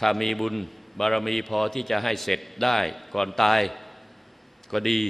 ถ้ามีบุญบารมีพอที่จะให้เสร็จได้ก่อนตายก็ดี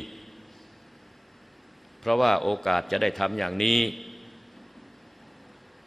เพราะว่าโอกาสจะได้ทำอย่างนี้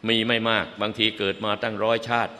มีไม่มากบางทีเกิดมาตั้งร้อยชาติ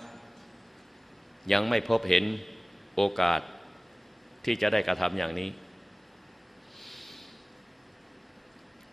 ยังไม่พบเห็นโอกาสที่จะได้กระทำอย่างนี้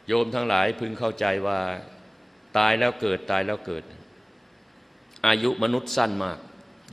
โยมทั้งหลายพึงเข้าใจว่า ตายแล้วเกิดตายแล้วเกิด อายุมนุษย์สั้นมาก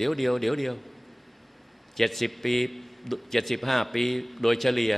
เดี๋ยวเดียวเดี๋ยวเดียวเจ็ดสิบปีเจ็ดสิบห้าปีโดยเฉลี่ย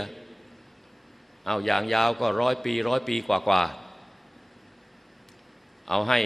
เอาอย่างยาวก็ร้อยปีร้อยปีกว่ากว่าเอาให้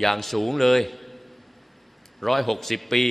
อย่างสูงเลยร้อยหกสิบปี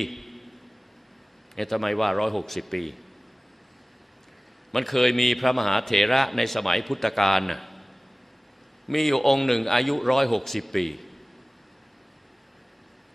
เนี่ยทำไมว่าร้อยหกสิบปี มันเคยมีพระมหาเถระในสมัยพุทธกาลน่ะมีอยู่องค์หนึ่งอายุร้อยหกสิบปี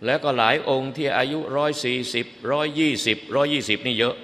แล้วก็หลายองค์ที่อายุร้อยสี่สิบร้อยยี่สิบร้อยยี่สิบนี่เยอะ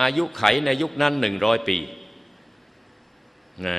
อายุไขในยุคนั้นหนึ่งร้อยปีนะ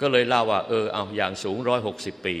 ก็เลยเล่าว่า เออเอาอย่างสูงร้อยหกสิบปี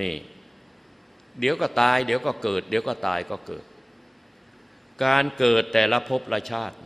นี่ เดี๋ยวก็ตาย เดี๋ยวก็เกิด เดี๋ยวก็ตายก็เกิด การเกิดแต่ละภพละชาติ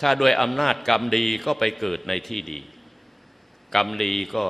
ถ้าด้วยอำนาจกรรมดีก็ไปเกิดในที่ดี กรรมดีก็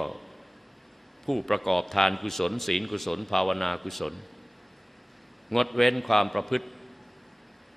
ผู้ประกอบทานกุศล ศีลกุศล ภาวนากุศล งดเว้นความประพฤติ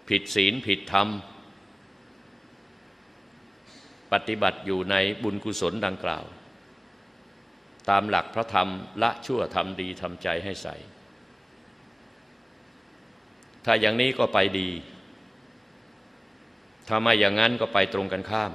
ผิดศีลผิดธรรม ปฏิบัติอยู่ในบุญกุศลดังกล่าว ตามหลักพระธรรมละชั่วทำดีทำใจให้ใส ถ้าอย่างนี้ก็ไปดี ถ้าไม่อย่างนั้นก็ไปตรงกันข้าม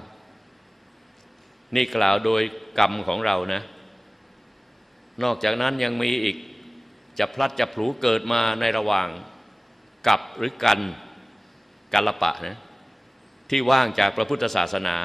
นี่กล่าวโดยกรรมของเรานะ นอกจากนั้นยังมีอีกจะพลัดจะผูเกิดมาในระหว่างกับหรือกันกัลปะนะที่ว่างจากพระพุทธศาสนา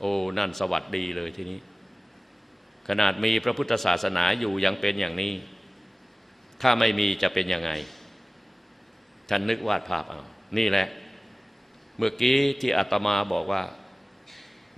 โอ้นั่นสวัสดีเลยทีนี้ ขนาดมีพระพุทธศาสนาอยู่ยังเป็นอย่างนี้ ถ้าไม่มีจะเป็นยังไง ท่านนึกวาดภาพเอา นี่แหละ เมื่อกี้ที่อาตมาบอกว่า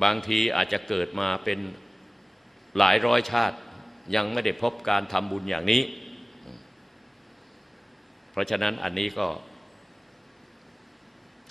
บางทีอาจจะเกิดมาเป็นหลายร้อยชาติ ยังไม่ได้พบการทำบุญอย่างนี้ เพราะฉะนั้นอันนี้ก็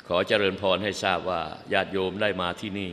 ขอเจริญพรให้ทราบว่าญาติโยมได้มาที่นี่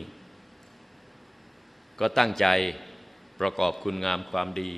ก็ตั้งใจประกอบคุณงามความดี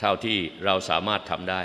เท่าที่เราสามารถทำได้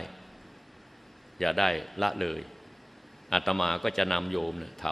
อย่าได้ละเลยอาตมาก็จะนำโยมนะท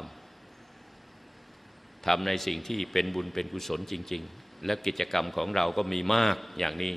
ำทำในสิ่งที่เป็นบุญเป็นกุศลจริง ๆ และกิจกรรมของเราก็มีมากอย่างนี้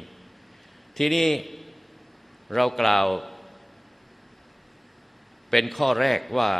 ที่นี่เรากล่าวเป็นข้อแรกว่า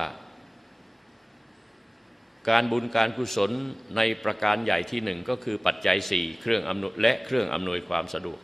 การบุญการกุศลในประการใหญ่ที่หนึ่งก็คือปัจจัยสี่เครื่องอำนวยและเครื่องอำนวยความสะดวก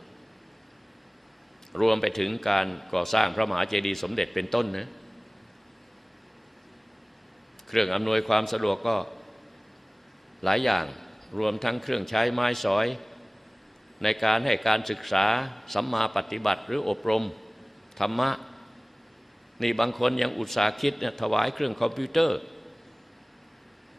รวมไปถึงการก่อสร้างพระมหาเจดีย์สมเด็จเป็นต้นนะเครื่องอำนวยความสะดวกก็หลายอย่าง รวมทั้งเครื่องใช้ไม้สอย ในการให้การศึกษาสัมมาปฏิบัติหรืออบรม ธรรมะ นี่บางคนยังอุตสาหคิดเนี่ยถวายเครื่องคอมพิวเตอร์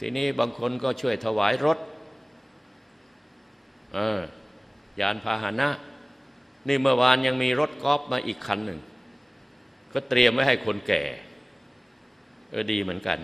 ทีนี้บางคนก็ช่วยถวายรถเออยานพาหนะ นี่เมื่อวานยังมีรถกอล์ฟมาอีกคันหนึ่ง ก็เตรียมไว้ให้คนแก่ เออดีเหมือนกัน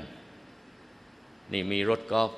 นี่มีรถกอล์ฟ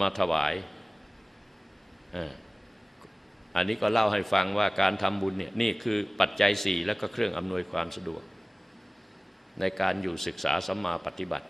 มาถวายอันนี้ก็เล่าให้ฟังว่าการทำบุญเนี่ยนี่คือปัจจัยสี่แล้วก็เครื่องอำนวยความสะดวก ในการอยู่ศึกษาสัมมาปฏิบัติ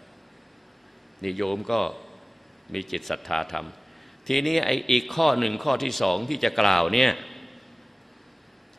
นิโยมก็มีจิตศรัทธาธรรม ทีนี้ไอ้อีกข้อหนึ่งข้อที่สองที่จะกล่าวเนี่ย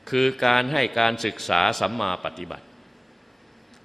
คือการให้การศึกษาสัมมาปฏิบัติ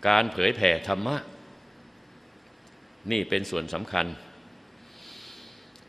การเผยแผ่ธรรมะ นี่เป็นส่วนสำคัญ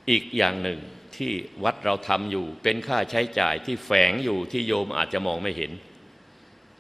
อีกอย่างหนึ่งที่วัดเราทำอยู่เป็นค่าใช้จ่ายที่แฝงอยู่ที่โยมอาจจะมองไม่เห็น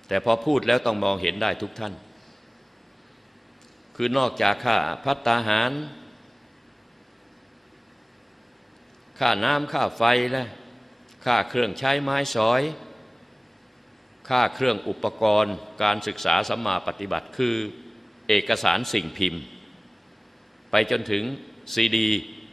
แต่พอพูดแล้วต้องมองเห็นได้ทุกท่าน คือนอกจากค่าพัตตาหาร ค่าน้ำค่าไฟและค่าเครื่องใช้ไม้สอย ค่าเครื่องอุปกรณ์ การศึกษาสัมมาปฏิบัติคือ เอกสารสิ่งพิมพ์ ไปจนถึงซีดี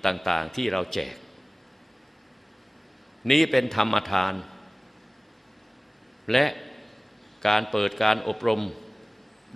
ต่างๆที่เราแจก นี้เป็นธรรมทาน และการเปิดการอบรม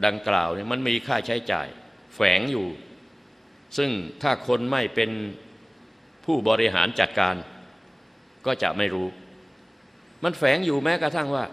ดังกล่าวเนี่ยมันมีค่าใช้จ่าย แฝงอยู่ ซึ่งถ้าคนไม่เป็นผู้บริหารจัดการ ก็จะไม่รู้ มันแฝงอยู่แม้กระทั่งว่า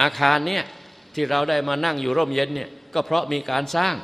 อาคารเนี่ยที่เราได้มานั่งอยู่ร่มเย็นเนี่ยก็เพราะมีการสร้าง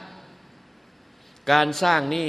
การสร้างนี่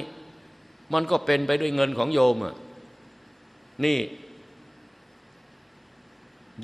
มันก็เป็นไปด้วยเงินของโยมอะนี่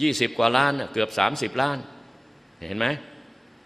ยี่สิบกว่าล้านเกือบสามสิบล้าน เห็นไหม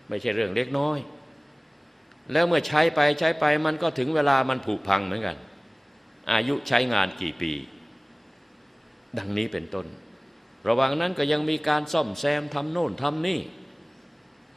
ไม่ใช่เรื่องเล็กน้อย แล้วเมื่อใช้ไปใช้ไปมันก็ถึงเวลามันผุพังเหมือนกัน อายุใช้งานกี่ปี ดังนี้เป็นต้น ระหว่างนั้นก็ยังมีการซ่อมแซมทำโน่นทำนี่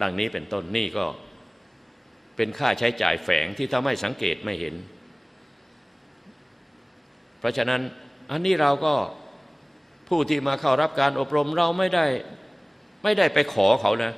ดังนี้เป็นต้นนี่ก็เป็นค่าใช้จ่ายแฝงที่ถ้าไม่สังเกตไม่เห็น ราะฉะนั้นอันนี้เราก็ผู้ที่มาเข้ารับการอบรมเราไม่ได้ไม่ได้ไปขอเขานะ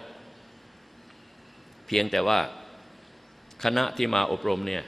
เพียงแต่ว่าคณะที่มาอบรมเนี่ย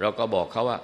เราก็บอกเขาว่า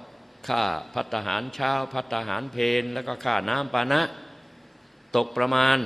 ค่าพัฒหารเช้า พัฒหารเพนแล้วก็ค่าน้ำปานะ ตกประมาณ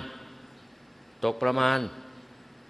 ตกประมาณ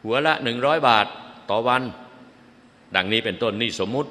หัวละหนึ่งร้อยบาทต่อวัน ดังนี้เป็นต้นนี่สมมุติ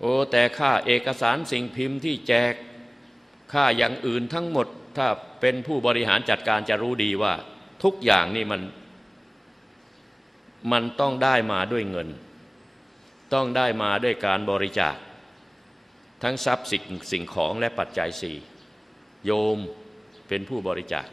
โอ้แต่ค่าเอกสารสิ่งพิมพ์ที่แจกค่าอย่างอื่นทั้งหมดถ้าเป็นผู้บริหารจัดการจะรู้ดีว่า ทุกอย่างนี่มัน มันต้องได้มาด้วยเงิน ต้องได้มาด้วยการบริจาค ทั้งทรัพย์สิ่งสิ่งของและปัจจัยสี่โยมเป็นผู้บริจาค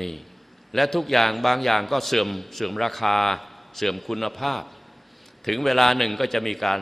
นี่ และทุกอย่างบางอย่างก็เสื่อมเสื่อมราคา เสื่อมคุณภาพ ถึงเวลาหนึ่งก็จะมีการ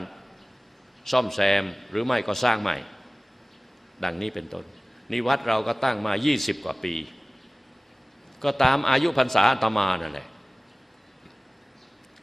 ซ่อมแซมหรือไม่ก็สร้างใหม่ ดังนี้เป็นต้นนี่วัดเราก็ตั้งมา 20 กว่าปี ก็ตามอายุพรรษาอาตมานั่นแหละ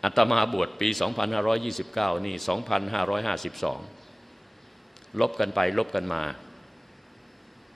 อาตมาบวชปี 2529 นี่ 2552 ลบกันไปลบกันมา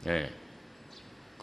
เนี่ย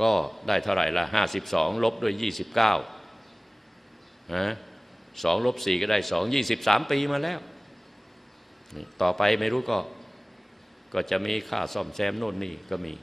ก็ได้เท่าไหร่ละ52 ลบด้วย 29ฮะสองลบสี่ก็ได้สองยี่สิบสามปีมาแล้ว นี่ต่อไปไม่รู้ก็ก็จะมีค่าซ่อมแซมโน่นนี่ก็มี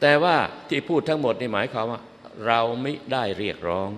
แต่ว่าที่พูดทั้งหมดนี่หมายความว่า เราไม่ได้เรียกร้อง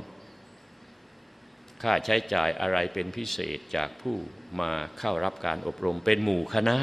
ค่าใช้จ่ายอะไรเป็นพิเศษจากผู้มาเข้ารับการอบรมเป็นหมู่คณะ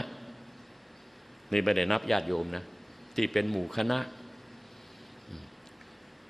นี่ไม่ได้นับญาติโยมนะ ที่เป็นหมู่คณะ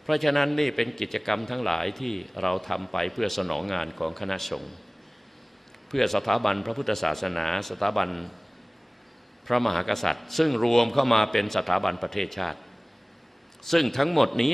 เพราะฉะนั้นนี่เป็นกิจกรรมทั้งหลายที่เราทำไปเพื่อสนองงานของคณะสงฆ์ เพื่อสถาบันพระพุทธศาสนา สถาบันพระมหากษัตริย์ ซึ่งรวมเข้ามาเป็นสถาบันประเทศชาติ ซึ่งทั้งหมดนี้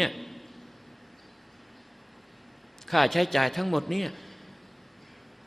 ค่าใช้จ่ายทั้งหมดนี้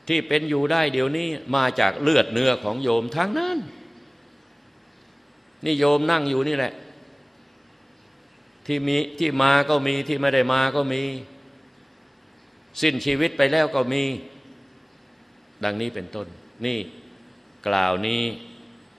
ที่เป็นอยู่ได้เดี๋ยวนี้มาจากเลือดเนื้อของโยมทั้งนั้น นี่โยมนั่งอยู่นี่แหละ ที่มีที่มาก็มีที่ไม่ได้มาก็มี สิ้นชีวิตไปแล้วก็มี ดังนี้เป็นต้น นี่กล่าวนี้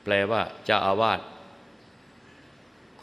แปลว่าเจ้าอาวาส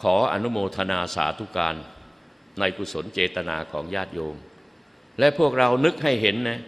ขออนุโมทนาสาธุการในกุศลเจตนาของญาติโยม และพวกเรานึกให้เห็นนะ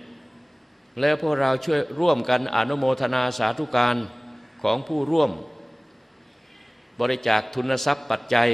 และพวกเราช่วยร่วมกันอนุโมทนาสาธุการของผู้ร่วม บริจาคทุนทรัพย์ปัจจัย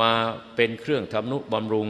มาเป็นเครื่องทำนุบำรุง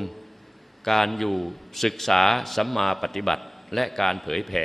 การอยู่ศึกษาสัมมาปฏิบัติและการเผยแผ่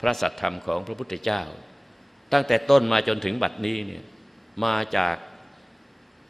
พระสัทธรรมของพระพุทธเจ้า ตั้งแต่ต้นมาจนถึงบัดนี้เนี่ยมาจาก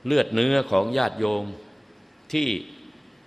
เลือดเนื้อของญาติโยมที่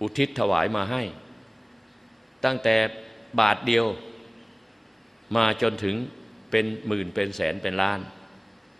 อุทิศถวายมาให้ ตั้งแต่บาทเดียวมาจนถึงเป็นหมื่นเป็นแสนเป็นล้าน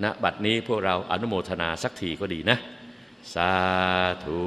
ณนะบัดนี้พวกเราอนุโมทนาสักทีก็ดีนะ สาธุ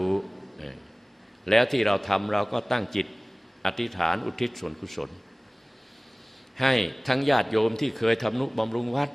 แล้วที่เราทำเราก็ตั้งจิตอธิษฐานอุทิศส่วนกุศล ให้ทั้งญาติโยมที่เคยทำนุบำรุงวัด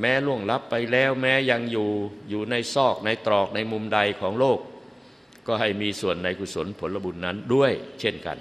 แม้ล่วงลับไปแล้วแม้ยังอยู่อยู่ในซอกในตรอกในมุมใดของโลก ก็ให้มีส่วนในกุศลผลบุญนั้นด้วยเช่นกัน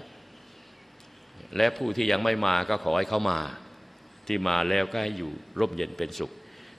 และผู้ที่ยังไม่มาก็ขอให้เขามา ที่มาแล้วก็ให้อยู่ร่มเย็นเป็นสุข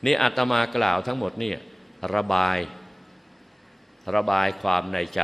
นี่อาตมากล่าวทั้งหมดนี่ระบาย ระบายความในใจ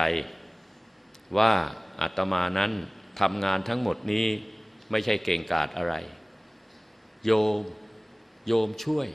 ว่าอาตมานั้นทำงานทั้งหมดนี้ ไม่ใช่เก่งกาจอะไร โยมโยมช่วย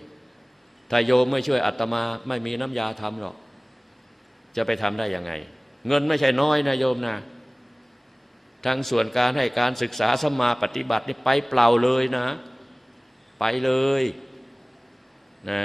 ถ้าโยมไม่ช่วยอาตมาไม่มีน้ำยาทำหรอก จะไปทำได้ยังไง เงินไม่ใช่น้อยนะโยมนะทั้งส่วนการให้การศึกษาสมมาปฏิบัตินี่ไปเปล่าเลยนะ ไปเลยนะ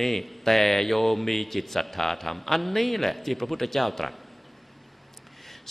นี่แต่โยมมีจิตศรัทธาธรรม อันนี้แหละที่พระพุทธเจ้าตรัส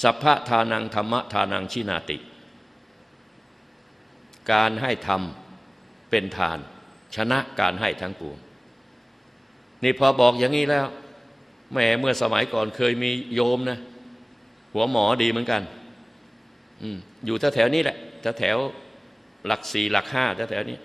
สัพพะทานังธรรมะทานังชินาติ การให้ธรรมเป็นทาน ชนะการให้ทั้งปวงนี่พอบอกอย่างนี้แล้วแหมเมื่อสมัยก่อนเคยมีโยมนะ หัวหมอดีเหมือนกันออยู่แถวๆนี้แหละแถวๆหลักสี่หลักห้าแถวๆนี้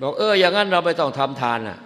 บอกเอออย่างนั้นเราไม่ต้องทำทานล่ะ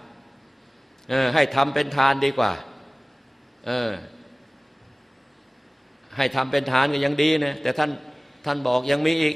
ออให้ทำเป็นทานดีกว่า เออ ให้ทำเป็นทานก็ยังดีนะแต่ท่านท่านบอกยังมีอีก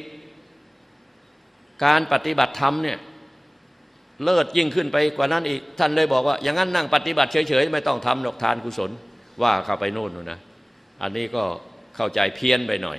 การปฏิบัติธรรมเนี่ยเลิศยิ่งขึ้นไปกว่านั้นอีก ท่านเลยบอกว่า อย่างนั้นนั่งปฏิบัติเฉยๆ ไม่ต้องทำหรอกทานกุศล ว่าเข้าไปโน่นนู่นนะ อันนี้ก็เข้าใจเพี้ยนไปหน่อย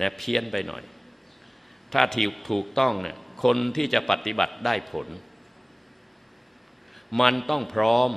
นะเพี้ยนไปหน่อย ถ้าถูกถูกต้องเนี่ยคนที่จะปฏิบัติได้ผล มันต้องพร้อม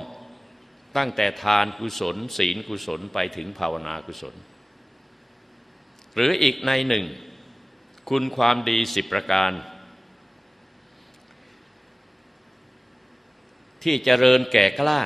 ตั้งแต่ทานกุศล ศีลกุศลไปถึงภาวนากุศล หรืออีกในหนึ่ง คุณความดีสิบประการ ที่เจริญแก่กล้า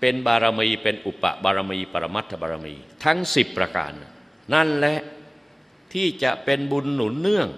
เป็นบารมีเป็นอุปบารมี ปรมัตถบารมี ทั้งสิบประการ นั่นแหละที่จะเป็นบุญหนุนเนื่อง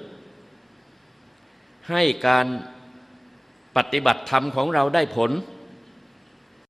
ให้การปฏิบัติธรรมของเราได้ผล